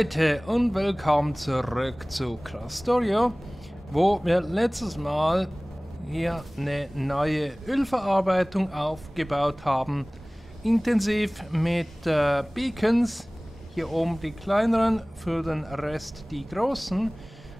Leute und willkommen zurück zu Crastorio, wo wir letztes Mal hier eine neue Ölverarbeitung aufgebaut haben. Intensiv mit äh, Beacons, hier oben die kleineren, für den Rest die großen,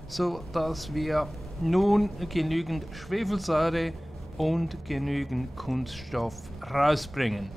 so dass wir nun genügend Schwefelsäure und genügend Kunststoff rausbringen.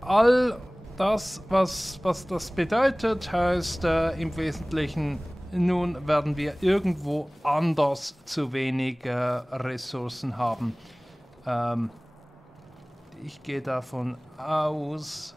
All das, was, was das bedeutet, heißt äh, im Wesentlichen, nun werden wir irgendwo anders zu wenig äh, Ressourcen haben. Ähm, ich gehe davon aus,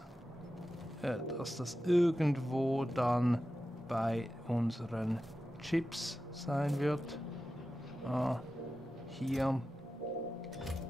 äh, dass das irgendwo dann bei unseren Chips sein wird. Ah, hier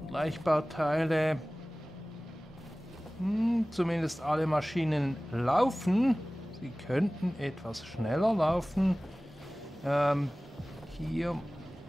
Leichtbauteile hm, zumindest alle Maschinen laufen. Sie könnten etwas schneller laufen. Ähm, hier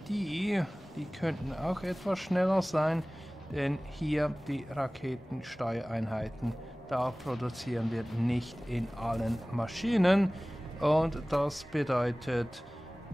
die, die könnten auch etwas schneller sein, denn hier die Raketensteuereinheiten, da produzieren wir nicht in allen Maschinen und das bedeutet,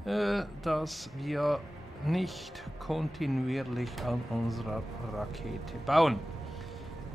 äh, dass wir nicht kontinuierlich an unserer Rakete bauen.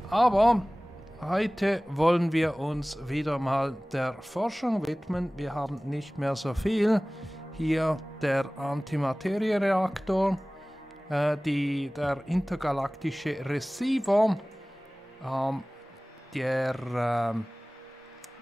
Aber Heute wollen wir uns wieder mal der Forschung widmen. Wir haben nicht mehr so viel. Hier der Antimaterie-Reaktor, äh, der intergalaktische Receiver, ähm, der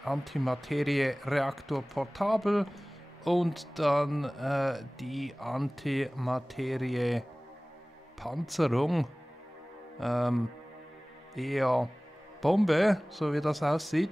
äh, Antimaterie-Reaktor portabel und dann äh, die Antimaterie-Panzerung. Ähm, eher Bombe, so wie das aussieht.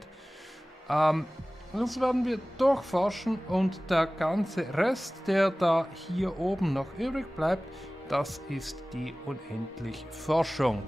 Ähm, das werden wir durchforschen und der ganze Rest, der da hier oben noch übrig bleibt, das ist die unendliche Forschung.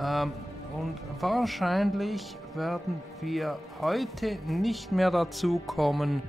Ähm, und wahrscheinlich werden wir heute nicht mehr dazu kommen,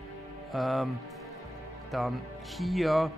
ähm, dann hier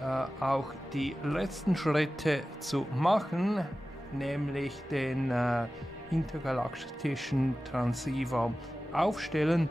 äh, auch die letzten Schritte zu machen, nämlich den äh, intergalaktischen Transceiver aufstellen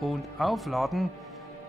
und aufladen.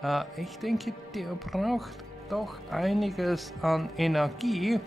Äh, ich denke, der braucht doch einiges an Energie.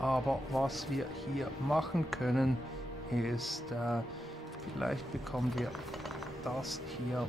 Aber was wir hier machen können, ist, äh, vielleicht bekommen wir das hier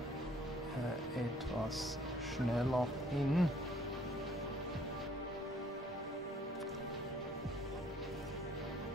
äh, etwas schneller hin.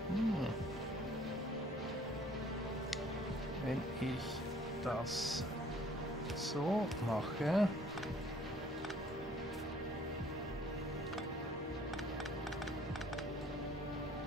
Hm wenn ich das so mache,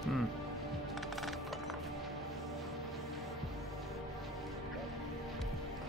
hm.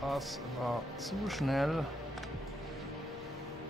Das war zu schnell.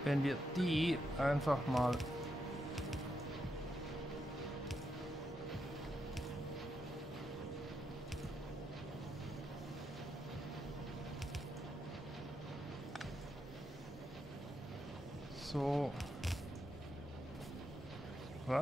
Wenn wir die einfach mal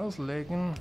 rauslegen.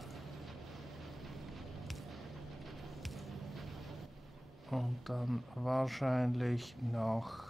Und dann wahrscheinlich noch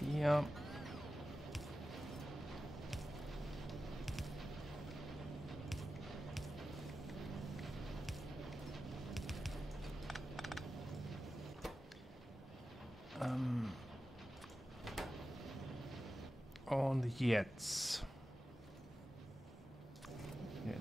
hier. Ähm und jetzt.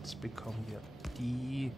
Jetzt bekommen wir die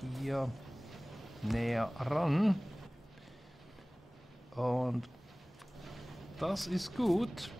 hier näher ran. Und das ist gut,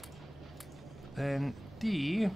denn die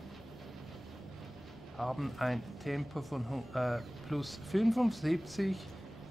haben ein Tempo von äh, plus 75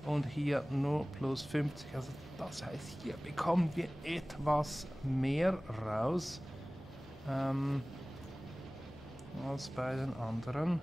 und hier nur plus 50. Also das heißt, hier bekommen wir etwas mehr raus ähm, als bei den anderen.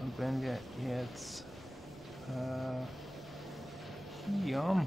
Und wenn wir jetzt äh, hier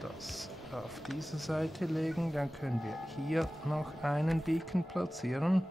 das auf diese Seite legen, dann können wir hier noch einen Beacon platzieren.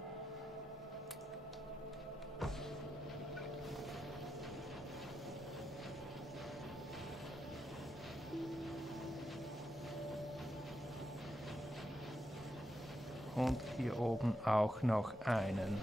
Oben auch noch einen.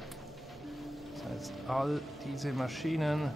Das heißt, all diese Maschinen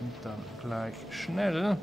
und dann gleich schnell.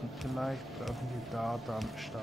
Und vielleicht brauchen wir da dann statt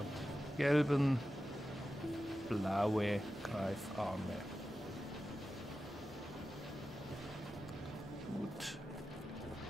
gelben blaue Greifarme. Gut,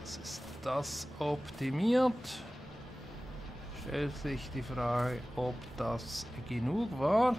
das ist das optimiert. Stellt sich die Frage, ob das genug war.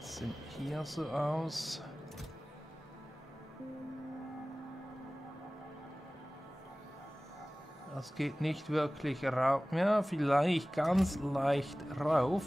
Sieht hier so aus. Das geht nicht wirklich rauf. Ja, vielleicht ganz leicht rauf.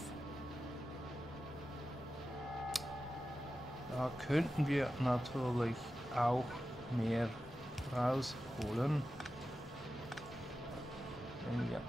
Da könnten wir natürlich auch mehr rausholen. Wenn wir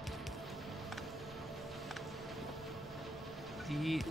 die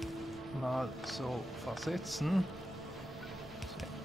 mal so versetzen,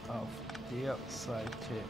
auf der Seite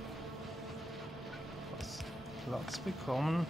Platz bekommen.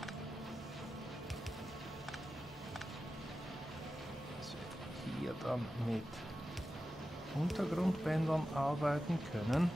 Dass wir hier dann mit Untergrundbändern arbeiten können.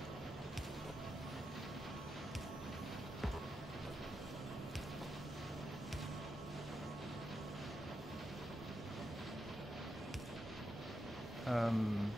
Ähm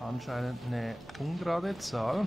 anscheinend eine ungerade Zahl.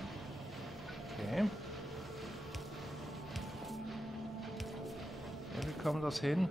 Okay. Ja, wir kommen das hin.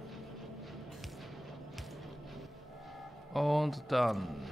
Und dann...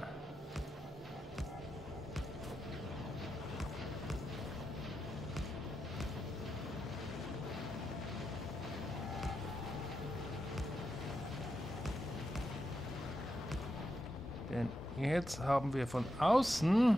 Jetzt haben wir von außen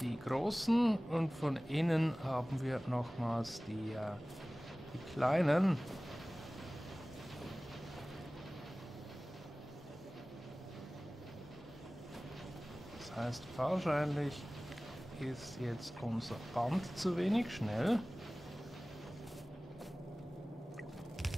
die großen und von innen haben wir nochmals die, äh, die kleinen. Das heißt, wahrscheinlich ist jetzt unser Band zu wenig schnell.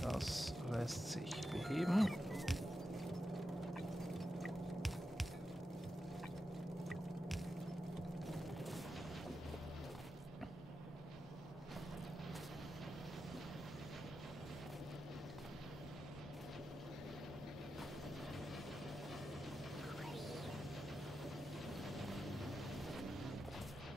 Das lässt sich beheben.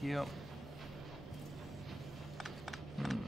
Hier. Hm.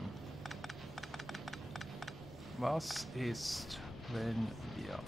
Was ist, wenn wir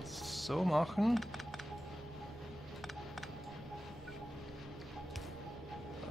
das so machen?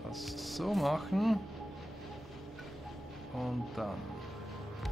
Das so machen und dann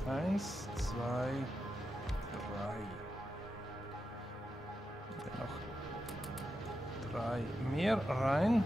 eins, zwei, mehr rein.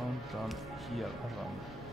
Und dann hier ran.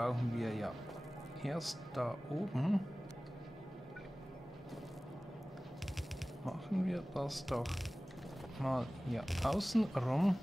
Brauchen wir ja erst da oben. Machen wir das doch mal hier außen rum.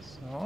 So,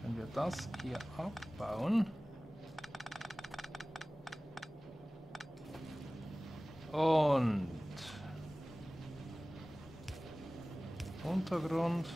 können wir das hier abbauen. Und Untergrund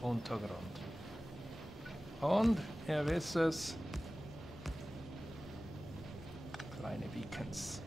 Untergrund. Und, ihr wisst es, kleine Beacons.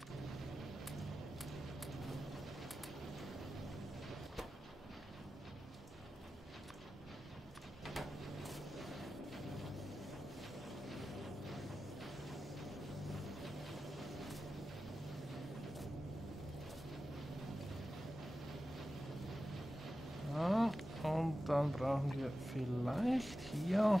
Dann brauchen wir vielleicht hier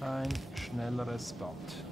ein schnelleres Band.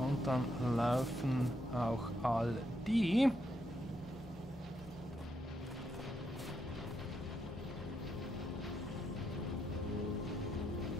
Und dann laufen auch all die.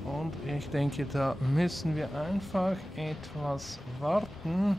Und ich denke, da müssen wir einfach etwas warten,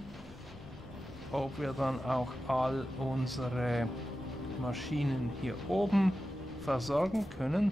ob wir dann auch all unsere Maschinen hier oben versorgen können.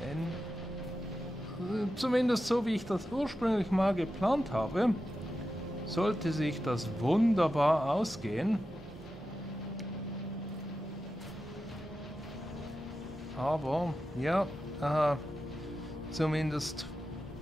Denn äh, zumindest so wie ich das ursprünglich mal geplant habe, sollte sich das wunderbar ausgehen. Aber ja, äh, zumindest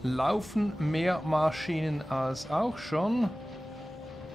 laufen mehr Maschinen als auch schon.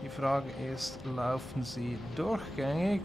Die Frage ist, laufen sie durchgängig?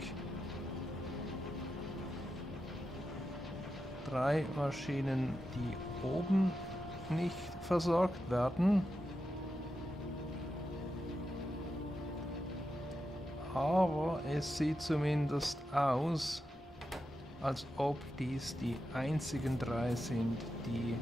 Drei Maschinen, die oben nicht versorgt werden. Aber es sieht zumindest aus, als ob dies die einzigen drei sind, die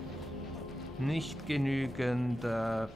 nicht genügend äh,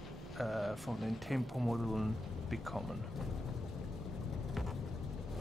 von den Tempomodulen bekommen.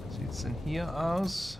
Sieht es denn hier aus?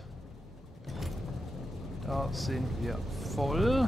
Da sind wir voll.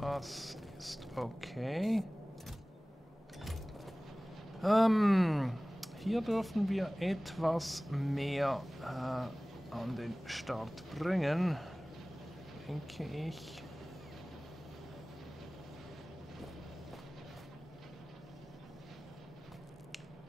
Das ist okay. Ähm, hier dürfen wir etwas mehr äh, an den Start bringen, denke ich.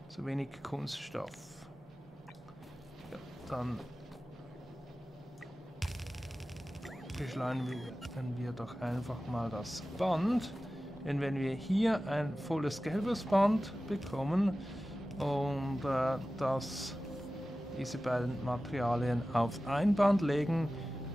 Zu wenig Kunststoff. Ja, dann beschleunigen wir doch einfach mal das Band. Denn wenn wir hier ein volles gelbes Band bekommen und äh, das, diese beiden Materialien auf ein Band legen,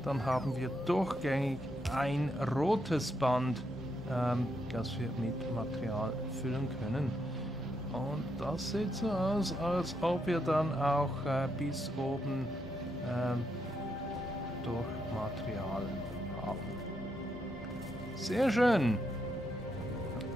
dann haben wir durchgängig ein rotes Band, ähm, das wir mit Material füllen können. Und das sieht so aus, als ob wir dann auch äh, bis oben ähm, durch Material haben. Sehr schön.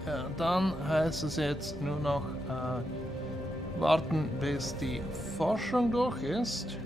Ja, dann heißt es jetzt nur noch äh, warten, bis die Forschung durch ist.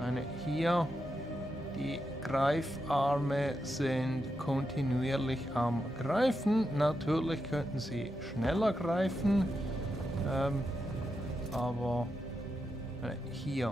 Eine hier die Greifarme sind kontinuierlich am Greifen. Natürlich könnten sie schneller greifen, ähm, aber äh, hier,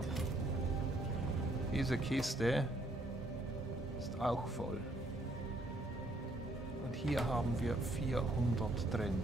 diese Kiste ist auch voll. Und hier haben wir 400 drin.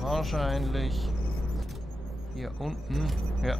Wahrscheinlich hier unten, ja,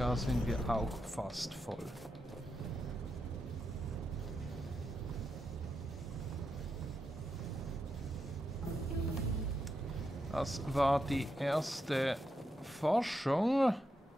da sind wir auch fast voll. Das war die erste Forschung,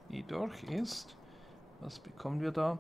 die durch ist. Was bekommen wir da?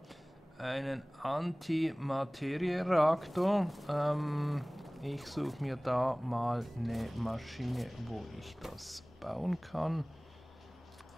Einen Antimaterie-Reaktor. Ähm, ich suche mir da mal eine Maschine, wo ich das bauen kann.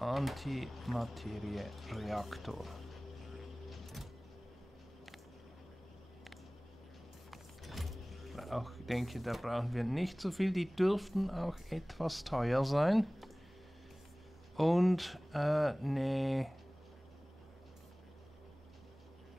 Antimaterie-Reaktor. Auch denke, da brauchen wir nicht so viel. Die dürften auch etwas teuer sein. Und äh, eine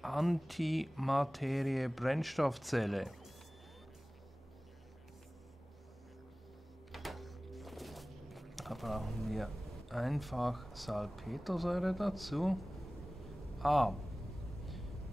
Antimaterie-Brennstoffzelle. Da brauchen wir einfach Salpetersäure dazu. A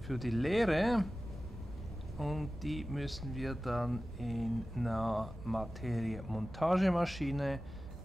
für die Leere und die müssen wir dann in einer Materie-Montagemaschine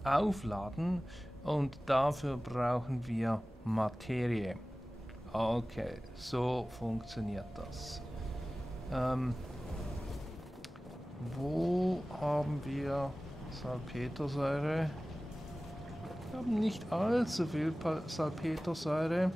aufladen und dafür brauchen wir Materie. Okay, so funktioniert das. Ähm, wo haben wir Salpetersäure? Wir haben nicht allzu viel Salpetersäure.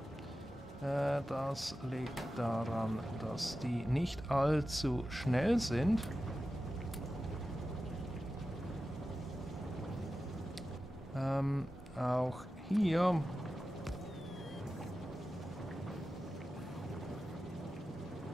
Äh, das liegt daran, dass die nicht allzu schnell sind. Ähm, auch hier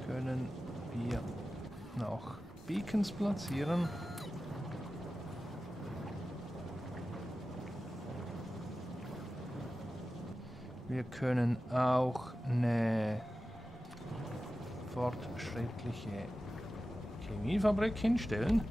können wir noch Beacons platzieren. Wir können auch eine fortschrittliche Chemiefabrik hinstellen.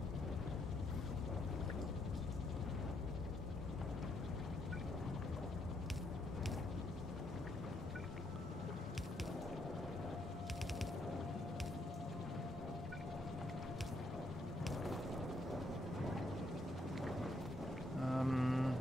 Ähm,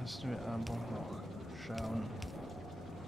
müssen wir einfach noch schauen,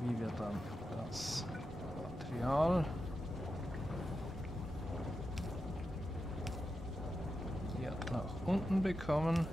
wie wir dann das Material hier nach unten bekommen.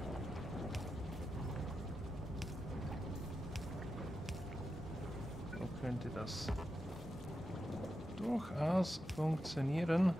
So könnte das durchaus funktionieren.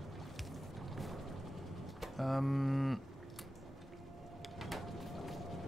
Ähm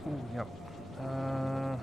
uh, ja. Äh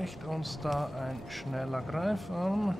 reicht uns da ein schneller Greifarm?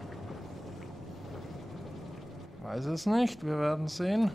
Weiß es nicht, wir werden sehen.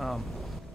Ah,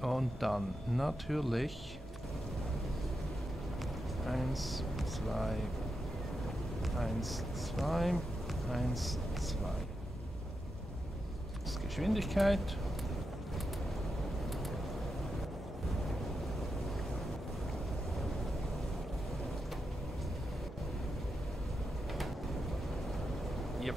und dann natürlich 1, 2, 1, 2, 1, 2. Das Geschwindigkeit.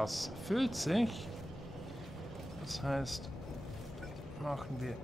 Das füllt sich. Das heißt, machen wir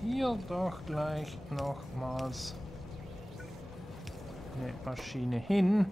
hier doch gleich nochmals eine Maschine hin,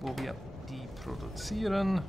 wo wir die produzieren.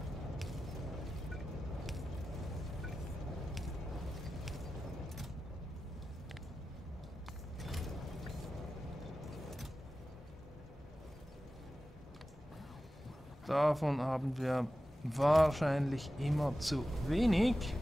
Davon haben wir wahrscheinlich immer zu wenig.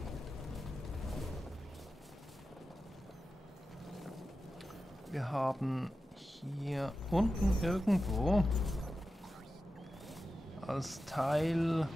Wir haben hier unten irgendwo als Teil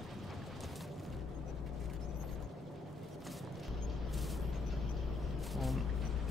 von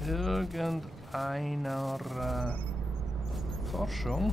irgendeiner Forschung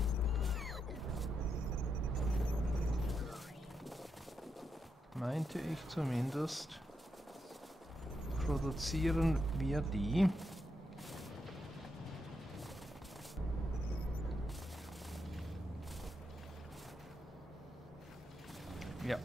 meinte ich zumindest, produzieren wir die. Ja,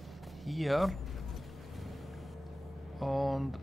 hier. Und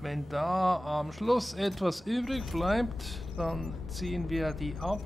wenn da am Schluss etwas übrig bleibt, dann ziehen wir die ab.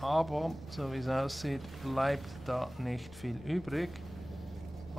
Aber, so wie es aussieht, bleibt da nicht viel übrig.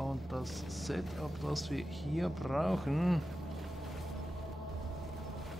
Und das Setup, das wir hier brauchen,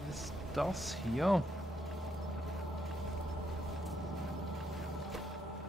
ist das hier.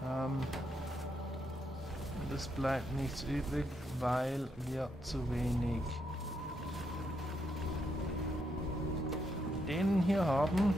Ähm, und es bleibt nichts übrig, weil wir zu wenig den hier haben.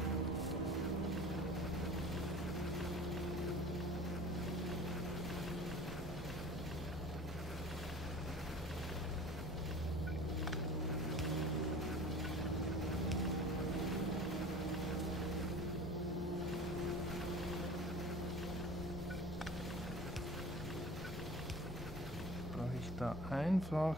Da einfach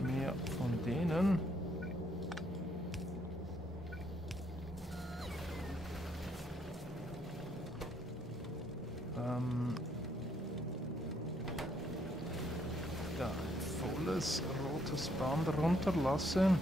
mehr von denen. Ähm, da ein volles rotes Band runterlassen.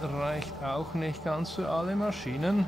Reicht auch nicht ganz für alle Maschinen.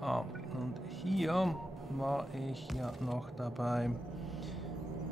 Ah, und hier war ich ja noch dabei,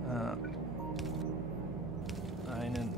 äh, einen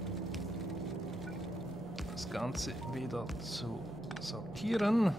das Ganze wieder zu sortieren.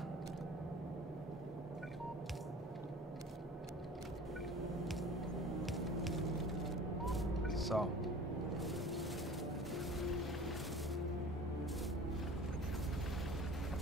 So.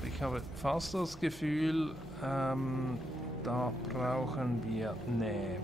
Ich habe fast das Gefühl, ähm, da brauchen wir eine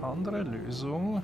andere Lösung.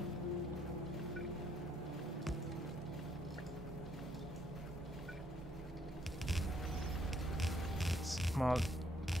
Jetzt mal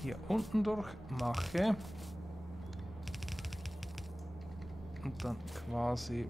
hier unten durch mache. Und dann quasi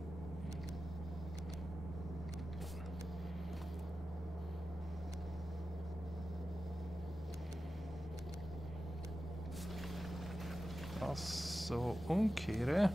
das so umkehre.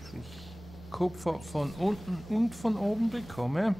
Dass ich Kupfer von unten und von oben bekomme.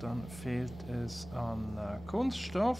Dann fehlt es an äh, Kunststoff.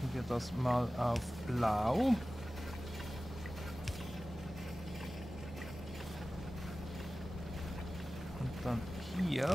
Machen wir das mal auf blau. Und dann hier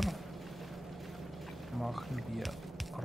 machen wir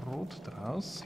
rot draus.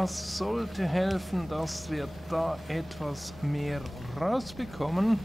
Das sollte helfen, dass wir da etwas mehr rausbekommen.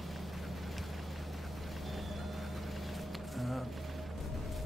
Äh,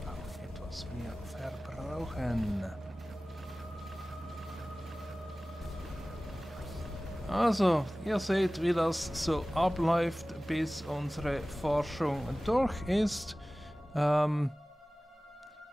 auch etwas mehr verbrauchen. Also, ihr seht, wie das so abläuft, bis unsere Forschung durch ist. Ähm,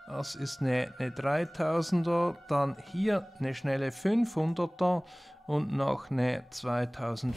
das ist eine, eine 3000er, dann hier eine schnelle 500er und noch eine 2500er.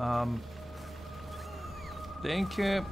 Ähm, denke,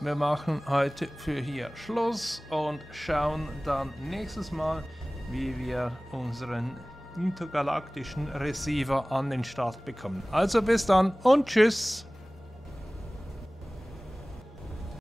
wir machen heute für hier Schluss und schauen dann nächstes Mal, wie wir unseren intergalaktischen Receiver an den Start bekommen. Also bis dann und tschüss!